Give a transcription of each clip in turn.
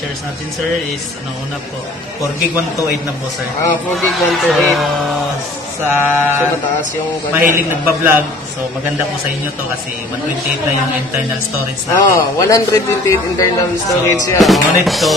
Shares natin sir is ano una po 4 gig 128 na po sir. Ah, 4 gig So 128. sa So, mataas yung... mahilig nagba-vlog, so maganda po sa inyo to kasi 128 na yung internal storage natin. Ah, 128 internal storage so, siya. no need to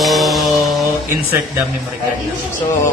insert the memory card. na. So,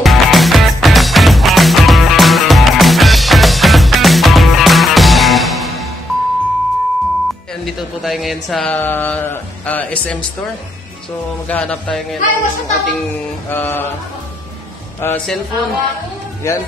Andito po tayo ngayon sa ah, SM Store. So, maghahanap tayo ngayon ng ating ah, ah, cellphone. Yan.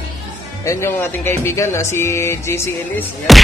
Yan yung ating kaibigan na si JC Ellis. Yan.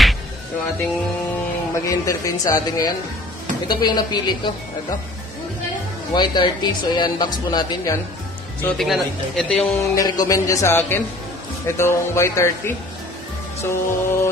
Yung ating mag-entertain sa atin ngayon. Ito po yung napili ko. Ito. Y30. So, yan. Box po natin yan. So, tingnan Y30. Ito yung nirecommend niya sa akin. Itong Y30. So,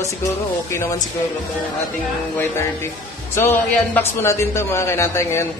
siguro, okay naman siguro itong ating Y30. So, i-unbox po natin to mga kainatay ngayon.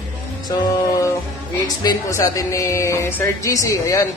So, i-explain po sa atin ni Sir GC. Ayan.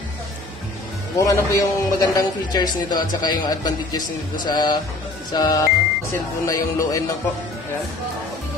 Kung ano po yung magandang features nito at saka yung advantages nito sa sa cellphone na yung low end na po. Ayan.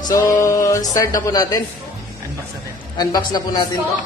So, start na po natin. Unbox natin. Unbox na po natin to.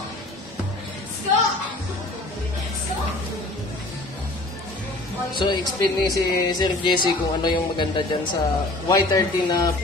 So, explain ni si Sir Jesse kung ano yung maganda dyan sa Y30 na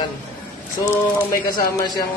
So, ayan. So, may kasama siyang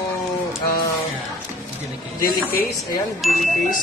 Delicate. jelly case. Ayan, jelly case.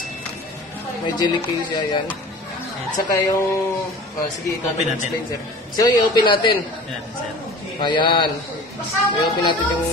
May jelly case siya, ayan. At saka yung... Oh, sige, ikaw Open na natin. sir. So, i-open natin. Yan, sir. Ayan. I-open natin yung...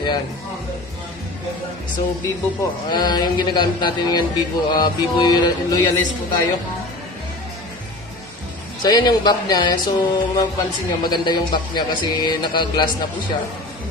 Ayan. So, Vivo po. Ah, yung ginagamit natin ngayon, Vivo. ah, Vivo Loyalist po tayo. So, yan yung back niya. So, mapapansin nyo, maganda yung back niya kasi naka-glass na po siya.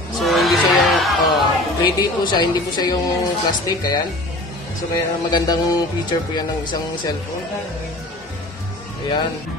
So, hindi siya yung... Uh, 3D po siya, hindi po siya yung plastic. Ayan. So, kaya magandang feature po yan ng isang cellphone. Ayan.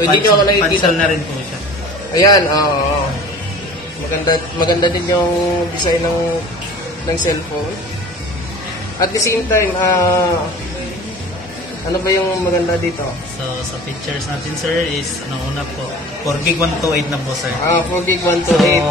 So, hindi nyo ako nakikita. Pansel na rin po siya. Ayan, oo. oo. Maganda maganda din yung design ng ng cellphone. At the same time, ah ano ba yung maganda dito? So, sa pictures natin, sir, is, ano una po, 4 gig 128 na po, sir. Ah, 4 gig So, 128.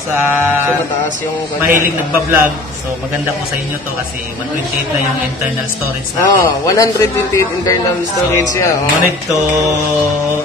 sa So, mataas yung... mahilig nagba-vlog, so maganda po sa inyo to kasi 128 na yung internal storage natin. Ah, 128 internal storage siya. No Oh. need to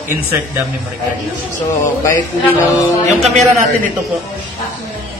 insert the memory card. na. So, kahit hindi na... Yung camera natin, ito po.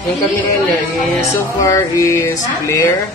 Yung camera niya is, so far is clear.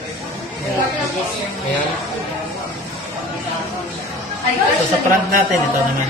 Ayan. So, sa front natin, ito naman.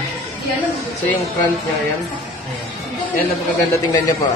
So, yung front niya, ayan. Ayan. Ayan, napakaganda tingnan niya pa.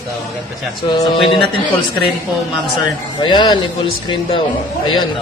So, maganda siya. So- So, pwede natin full screen po, ma'am, sir. Ayan, i-full screen daw. Ayan.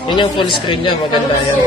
Yun yung full screen niya, maganda yan.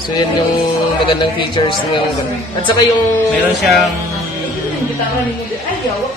So yan yung magandang features ng At saka yung meron siyang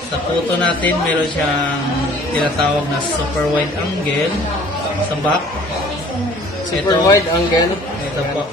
sa photo natin, meron siyang tinatawag na super wide angle sa back. super ito. wide angle. Ito po.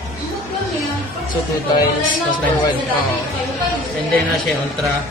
So two times super wide. Oo. And then na siya ultra.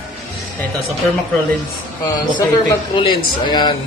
Ito, super macro lens. Ah, Bokeh super macro lens, ayan.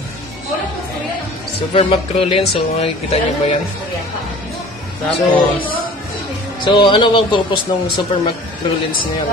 Super macro lens, so makikita niyo ba yan? Tapos, So ano bang purpose ng super macro lens niya?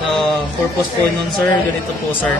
sa purpose po nun, sir, ganito po, sir.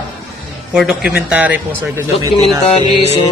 For documentary po, sir, gagamitin Documentary, natin. so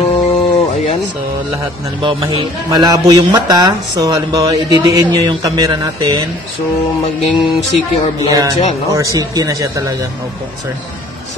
ayan. So, lahat na, halimbawa, mahi, malabo yung mata. So, halimbawa, ididiin nyo yung camera natin. So maging CK or blurred siya, no? Or silky na siya talaga. Opo, sir.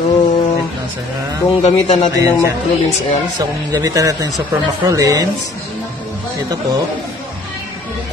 So kung gamitan natin Ayan ng siya. macro lens, ayan. So, kung gamitan natin yung super macro lens, ito po.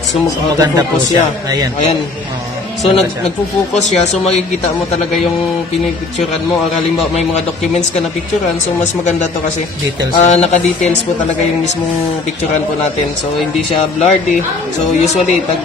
So, mag- So, maganda po magpo-focus siya. Ayan. Ayan. Oh, So, nag, siya. nagpo-focus siya. So, makikita mo talaga yung pinipicturean mo. Or halimbawa, may mga documents ka na picturean. So, mas maganda to kasi Details. ah, naka-details po talaga yung mismong picturean po natin. So, hindi siya blurred eh. So, usually, pag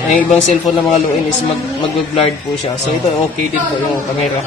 may ibang cellphone na mga low-end is mag, mag-blurred po siya. So, ito okay din po yung camera.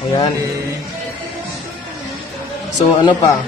Ayan. So, ano pa?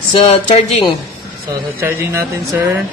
Sa charging, So, sa charging natin, sir,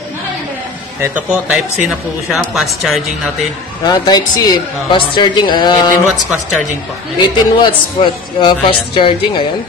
Ito po, Type-C na po siya. Fast charging natin. Ah, type C, Oo. fast charging. ah, 18 watts fast charging po. 18 watts for, ah, fast Ayan. charging, ayan.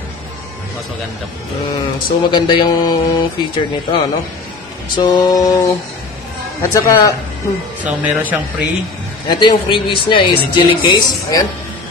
Mas maganda po. Mm, so maganda yung feature nito, ano? So at saka So, meron siyang free. ito yung freebies niya is jelly case. Ayan.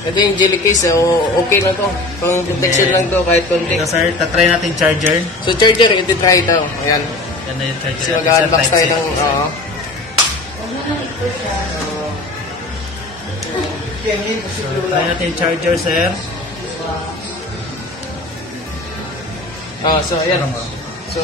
Ito yung jelly case, so okay na to. Pang protection lang to kahit konti. Ito sir, tatry natin charger. So charger, iti try ito. Ayan. Ganda yung charger So mag-unbox tayo ng oo. So, try natin yung charger, sir. Ah, so ayan. So,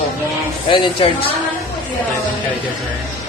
ayan yung charge. Natin yung charger, sir.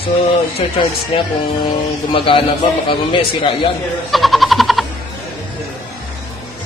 So, i-charge niya kung gumagana ba, baka mamaya sira yan.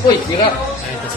Uy, sira.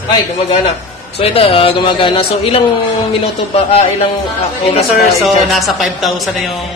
Ay, gumagana. So ito, ah, gumagana. So ilang minuto pa, ah, ilang ah, Ito oras sir, pa so i-charge? nasa 5,000 na yung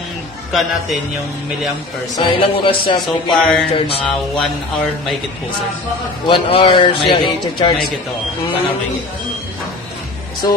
kan natin, yung milliampere. So ilang oras siya So far, i-charge? mga 1 hour mahigit po sir. One hour siya i-charge. mahigit to. Mm. Sana mahigit. So,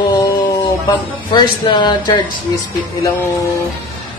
pag first na charge is pi- ilang...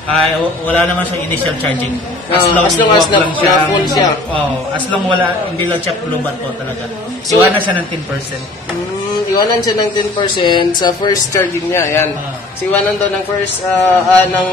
Ay, wala naman siyang initial charging. Ah, as long as na- lang na full siya. Oh, as long wala, hindi lang siya pulubat po talaga. So- Iwanan siya ng 10%. Mm, iwanan siya ng 10% sa first charging niya. Ayan. Ah. So, iwanan daw ng first, ah, ah, ng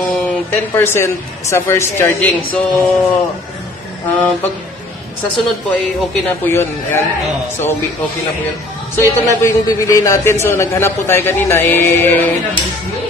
10% sa first charging. So, ah, pag sa sunod po ay okay na po yun. Ayan. Oo. So, okay, okay na po yun. So, ito na po yung bibili natin. So, naghanap po tayo kanina. Eh,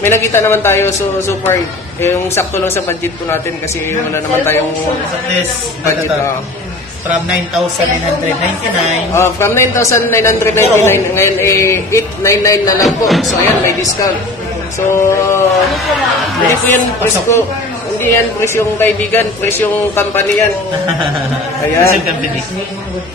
may nakita naman tayo. So, so far, yung sakto lang sa budget po natin kasi wala naman tayong So this, budget. ito, ah. from 9,999, Uh, from 9,999 ngayon eh 899 na lang po. So ayan, may discount. So hindi po yan presyo, hindi yan presyong kaibigan, presyong company yan. Ayan. Ayan. company.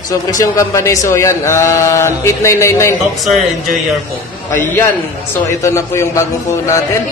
So presyong company, so yan, uh, 8999. Hope sir, enjoy your phone. Ayan. So ito na po yung bagong phone natin.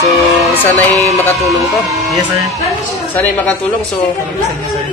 So sana'y makatulong to. Yes sir. Sana'y makatulong. So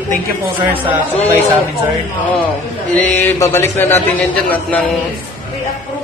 Thank you po sir sa pag sa amin sir. Oo. Ibabalik na natin yan dyan at nang...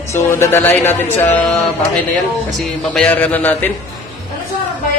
So, dadalahin natin sa bahay na yan kasi babayaran na natin.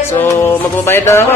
So, magbabayad na ako.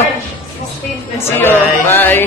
See you. Bye.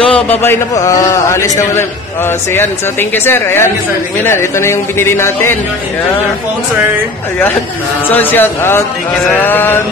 Ito, babay na po. Ah, alis na muna. Uh, so, yan. So, thank you, sir. Ayan. Winner, ito na yung binili natin. Ayan. phone sir. Ayan. So, shout out. Thank you, sir.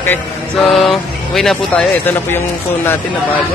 Okay. So, uwi na po tayo. Ito na po yung phone natin na bago.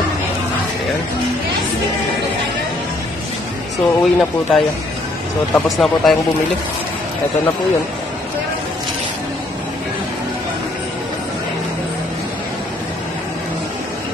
Ayan. So, uwi na po tayo. So, tapos na po tayong bumili. Ito na po yun.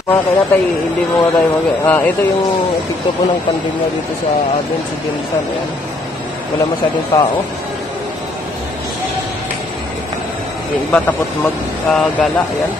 Mga kainatay, hindi mo nga tayo mag... Ah, ito yung epekto po ng pandemya dito sa atin, sa Jinsan. Ayan. Wala masyadong tao. Yung iba takot mag-gala. ayan.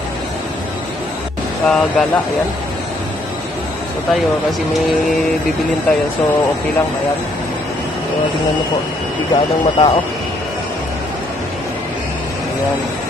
Ah, gala, ayan. So tayo, kasi may bibilin tayo. So, okay lang, ayan. So, tingnan mo po. Hindi gaanong matao. Ayan.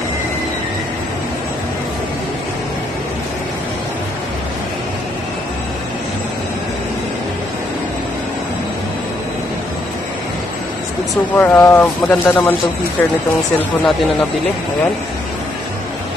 So ah, maganda naman tong feature nitong cellphone natin na nabili. Ayan.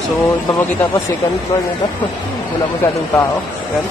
So, ipapakita ko second floor nito. Wala masyadong tao. Ayan.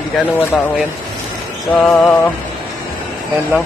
Hindi ka nang matao ngayon. So, ayan lang.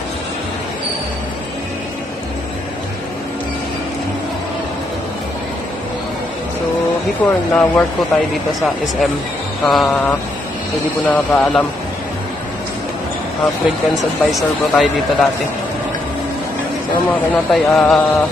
So, before na work ko tayo dito sa SM, ah, so hindi po nakakaalam. Uh, freelance advisor po tayo dito dati. So, mga kanatay, ah,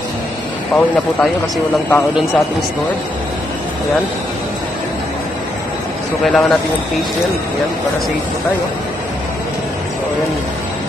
pauwi na po tayo kasi walang tao doon sa ating store. Ayan. So, kailangan natin yung patient. Ayan, para safe po tayo. So, ayan.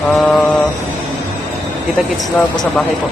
Ah, kita-kits na po sa bahay po.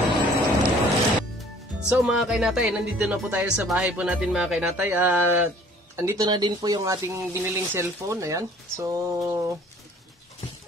So mga kainatay, nandito na po tayo sa bahay po natin mga kainatay. At andito na din po yung ating biniling cellphone. Ayan. So,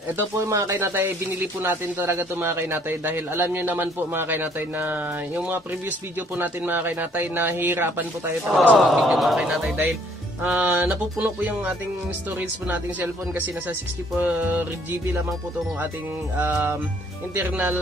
ito po mga kainatay, binili po natin talaga to mga kainatay dahil alam nyo naman po mga kainatay na yung mga previous video po natin mga kainatay nahihirapan po tayo talaga sa mga video mga kainatay dahil ah, napupuno po yung ating storage po nating cellphone kasi nasa 64 GB lamang po itong ating um, internal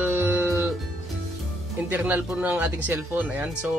internal po ng ating cellphone. Ayan. So,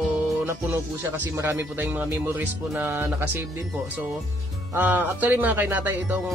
napuno po siya kasi marami po tayong mga memories po na nakasave din po. So, ah, actually mga kainatay, itong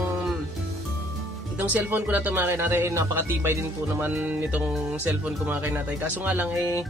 itong cellphone ko na ito mga kainatay, eh, napakatibay din po naman nitong cellphone ko mga kainatay. Kaso nga lang eh,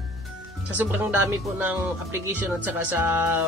sa sobrang dami po ng application at saka sa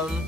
um,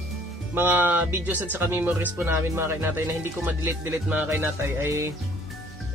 mga videos at saka memories po namin mga kainatay na hindi ko ma-delete-delete mga kainatay ay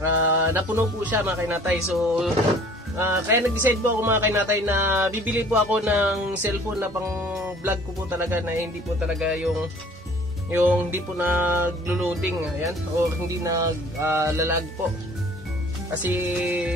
ah, napuno po siya mga kainatay. So, ah, kaya nag-decide po ako mga kainatay na bibili po ako ng cellphone na pang vlog ko po talaga na hindi po talaga yung yung hindi po naglo-loading ayan or hindi nag-lalag po. Kasi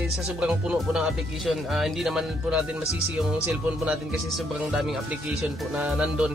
sa sobrang puno po ng application ah, hindi naman po natin masisi yung cellphone po natin kasi sobrang daming application po na nandun.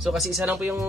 So kasi isa lang po yung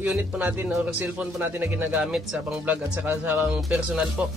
unit po natin or cellphone po natin na ginagamit sa pang vlog at sa pang personal po.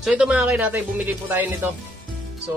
So ito mga kayo natin bumili po tayo nito. So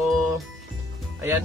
ayan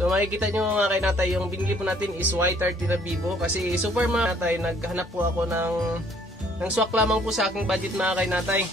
So makikita nyo mga kainatay, yung binili po natin is Y30 na Vivo kasi far mga kainatay, naghanap po ako ng, ng swak lamang po sa aking budget mga kainatay.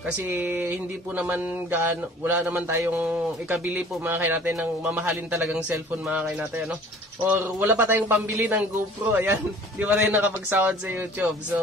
Kasi hindi po naman gaano, wala naman tayong ikabili po mga kainatay ng mamahalin talagang cellphone mga kainatay. Ano? Or wala pa tayong pambili ng GoPro, ayan. Di pa tayo nakapagsawad sa YouTube. So,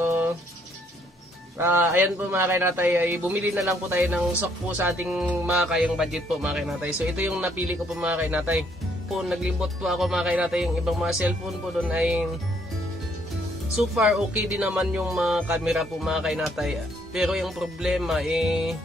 Ah, ayan po mga kainatay, ay bumili na lang po tayo ng sok po sa ating mga kayang budget po mga kainatay. So ito yung napili ko po mga kainatay. Po, naglibot po ako mga kainatay yung ibang mga cellphone po doon ay so far okay din naman yung mga camera po mga kainatay. Pero yung problema eh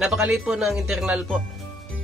napakaliit po ng internal po.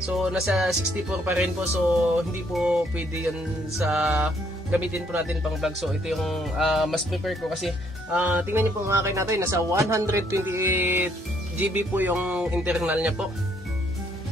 So nasa 64 pa rin po so hindi po pwede yun sa gamitin po natin pang vlog. So ito yung ah, mas prefer ko kasi ah, tingnan niyo po mga kayo nasa 128 GB po yung internal niya po.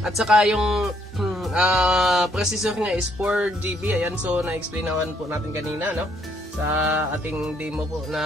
At saka yung ah, processor niya is 4 GB. Ayan, so na-explain naman po natin kanina, no? Sa ating demo po na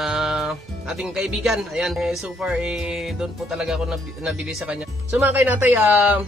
ating kaibigan. Ayan, eh, so far eh, doon po talaga ako nabi- nabili sa kanya. So mga kayo natin, ah,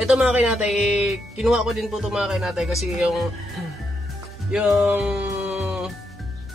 ito mga kainatay, eh, kinuha ko din po ito mga kainatay kasi yung yung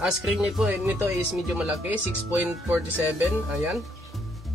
ah, screen nito, eh, nito is medyo malaki, 6.47, ayan.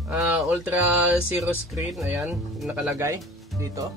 Ah, ultra zero screen, ayan, nakalagay dito.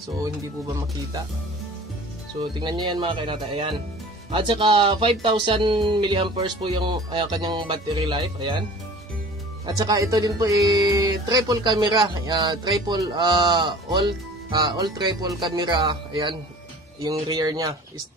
So, hindi po ba makita? So, tingnan nyo yan mga kainatay, ayan. At saka 5,000 mAh po yung ah, kanyang battery life, ayan. At saka ito din po eh, triple camera, uh, triple ah, all ah, all triple camera, ayan, yung rear niya is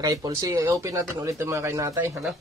triple C. I-open natin ulit yung mga kainatay, ano?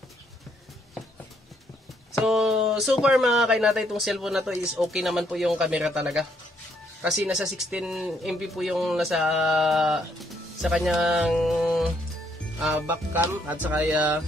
So, so far mga kainatay, itong cellphone na to is okay naman po yung camera talaga. Kasi nasa 16 MP po yung nasa sa kanyang ah, back cam at saka uh,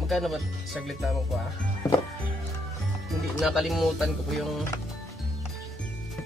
magkano ba? Saglit lamang po ah. Hindi, nakalimutan ko po yung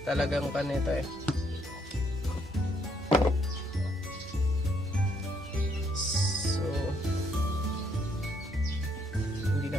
talagang kanito eh.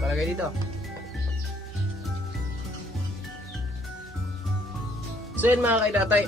Nakalagay dito. So yun mga kainatay.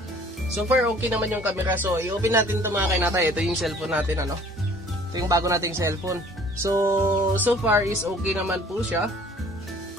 so far okay naman yung camera. So i-open natin to mga kainatay. Ito yung cellphone natin ano. Ito yung bago nating cellphone. So so far is okay naman po siya.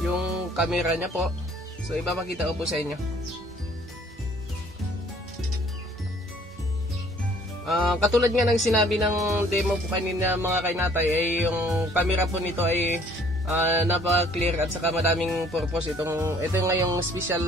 Yung camera niya po. So ipapakita ko po sa inyo. Ah, katulad nga ng sinabi ng demo po kanina mga kainatay ay yung camera po nito ay ah, napaka-clear at saka madaming purpose itong ito nga yung special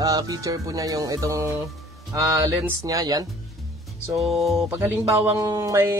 ah, feature po niya yung itong ah, lens niya yan. So pag halimbawang may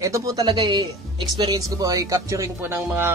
ito po talaga experience ko po ay capturing po ng mga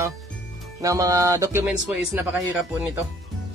ng mga documents po is napakahirap po nito.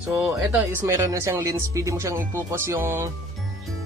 So ito is meron na siyang lens, pwede mo siyang i-focus yung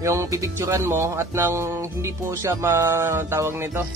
yung pipicturan mo at nang hindi po siya matawag nito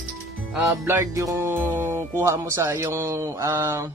ah blurred yung kuha mo sa yung ah,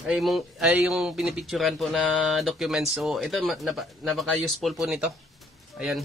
ay, mong, ay yung pinipicturan po na documents. So ito napa, napaka useful po nito. Ayan.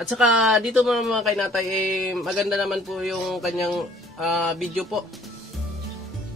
At saka dito mga mga kainatay eh, maganda naman po yung kanyang ah, video po.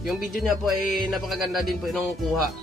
Yung video niya po ay napakaganda din po nung kuha.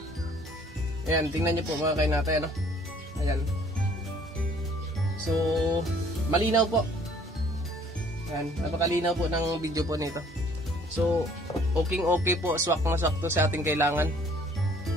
Ayan tingnan niyo po mga kainatay ano? Ayan So, malinaw po. Yan, napakalinaw po ng video po nito. So, okay okay po, swak na swak to sa ating kailangan.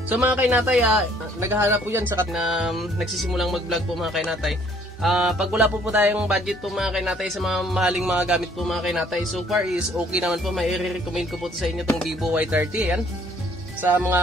So mga kainatay, ah, naghahanap po yan sa na um, nagsisimulang mag-vlog po mga kainatay. Ah, pag wala po po tayong budget po mga kainatay sa mga mahaling mga gamit po mga kainatay, so far is okay naman po. May recommend ko po to sa inyo itong Vivo Y30. Yan. Sa mga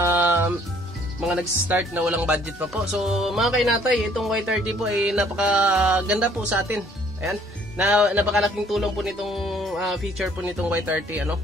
mga nag-start na walang budget pa po. So mga kainatay, itong Y30 po ay napakaganda po sa atin. Ayan. Na, napakalaking tulong po nitong ah, feature po nitong Y30. Ano?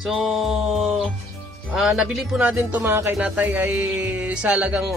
So, ah, nabili po natin to mga kainatay ay sa halagang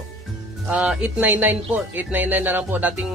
Ah, 899 po. 899 na lang po. Dating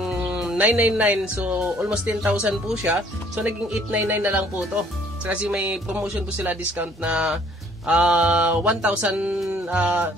999. So, almost 10,000 po siya. So, naging 899 na lang po to. Kasi may promotion po sila discount na ah, 1,000 ah,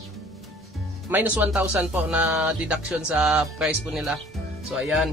minus 1,000 po na deduction sa price po nila. So, ayan.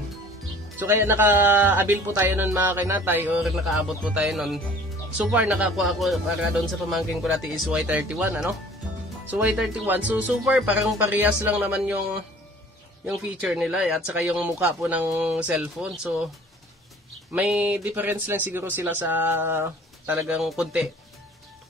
So, kaya naka-avail po tayo nun mga kainatay or nakaabot po tayo nun. So far, nakakuha ako para doon sa pamangking ko natin is Y31, ano? So Y31, so so far parang parehas lang naman yung yung feature nila eh, at saka yung mukha po ng cellphone. So may difference lang siguro sila sa talagang konti.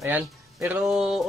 Ayan. Pero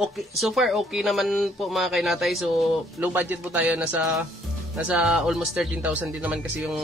okay, so far okay naman po mga kainatay. So low budget po tayo nasa nasa almost 13,000 din naman kasi yung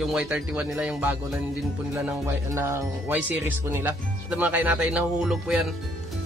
yung Y31 nila yung bago na din po nila ng Y, ng Y series po nila. At mga kainatay nahuhulog po yan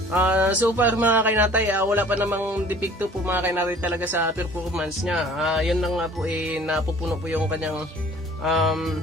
Ah, so far mga kainatay, ah, wala pa namang depekto po mga kainatay talaga sa performance niya. Ah, yun lang nga po eh, napupuno po yung kanyang um,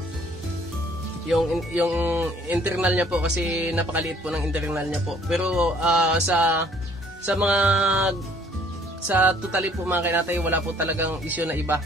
yung yung internal niya po kasi napakaliit po ng internal niya po. Pero ah, sa sa mga sa totally po mga kainatay, wala po talagang issue na iba.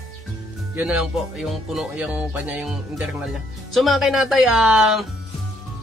Yun na lang po yung puno yung kanya yung internal niya. So mga kainatay, ah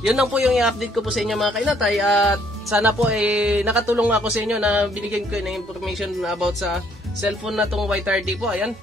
yun lang po yung i-update ko po sa inyo mga kainatay at sana po eh nakatulong ako sa inyo na binigyan ko ng information about sa cellphone na tong Y30 po. Ayan.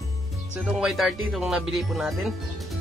So itong Y30, itong nabili po natin.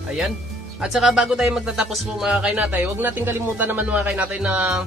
Ayan. At saka bago tayo magtatapos po mga kainatay, huwag natin kalimutan naman mga kainatay na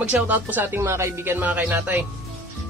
mag-shoutout po sa ating mga kaibigan mga kainatay.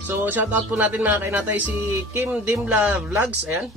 So shoutout po natin mga kainatay si Kim Dimla Vlogs. Ayan.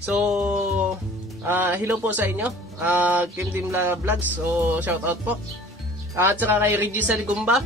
So ah hello po sa inyo. Ah Kim Dimla Vlogs. So shoutout po. At saka kay Reggie Saligumba.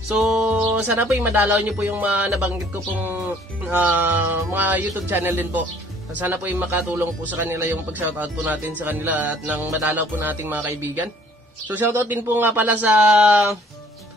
So, sana po yung madalaw nyo po yung mga nabanggit ko pong ah, mga YouTube channel din po. Sana po yung makatulong po sa kanila yung pag-shoutout po natin sa kanila at nang madalaw po nating mga kaibigan. So, shoutout din po nga pala sa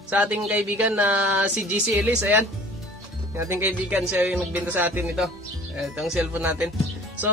sa ating kaibigan na si GC Ellis. Ayan. Yung ating kaibigan, siya yung nagbenta sa atin ito. Itong cellphone natin. So,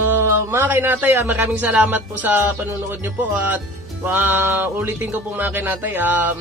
mga kainatay, ah, maraming salamat po sa panunood nyo po at ah, ulitin ko po mga kainatay, um,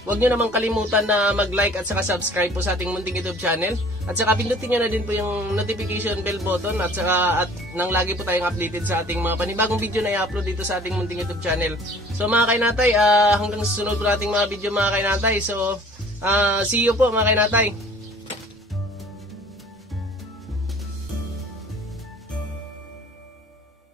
Huwag nyo namang kalimutan na mag-like at saka subscribe po sa ating munting YouTube channel. At saka pindutin nyo na din po yung notification bell button at saka at nang lagi po tayong updated sa ating mga panibagong video na i-upload dito sa ating munting YouTube channel. So mga kainatay, ah, hanggang sa sunod po nating mga video mga kainatay. So, ah, see you po mga kainatay.